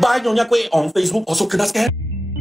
buy Nyonya Kueh on Facebook also kena scam.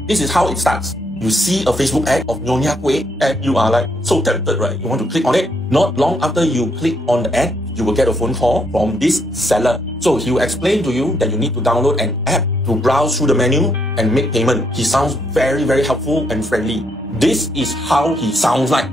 This is how it starts. You see a Facebook ad of Nyonya Kueh and you are like so tempted, right? You want to click on it. Not long after you click on the ad, you will get a phone call from this seller. So he will explain to you that you need to download an app to browse through the menu and make payment. He sounds very, very helpful and friendly. This is how he sounds like.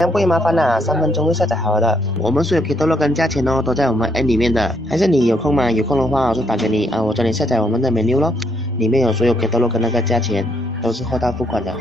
不会麻烦啦，三分钟就下载好了的。我们所有 catalog 跟价钱哦，都在我们 app 里面的。还是你有空吗？有空的话，我就打给你啊，我叫你下载我们的 menu 咯，里面有所有 catalog 跟那个价钱。都是货到付款的。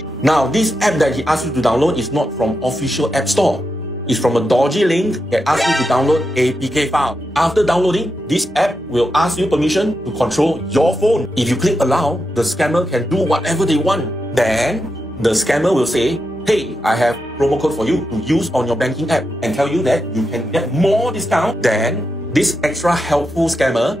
Now, this app that he asked you to download is not from official app store. It's from a dodgy link that asks you to download APK file. After downloading, this app will ask you permission to control your phone. If you click allow, the scammer can do whatever they want. Then, the scammer will say, hey, I have promo code for you to use on your banking app and tell you that you can get more discount than this extra helpful scammer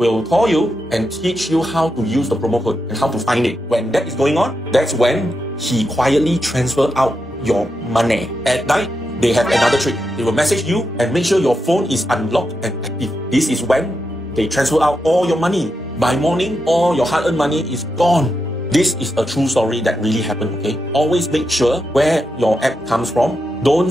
will call you and teach you how to use the promo code and how to find it. When that is going on, that's when he quietly transfer out your money. At night, they have another trick. They will message you and make sure your phone is unlocked and active. This is when they transfer out all your money. By morning, all your hard-earned money is gone. This is a true story that really happened, okay? Always make sure where your app comes from. Don't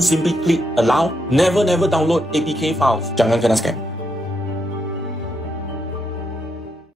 simply click allow. Never, never download APK files. Jangan kena scam.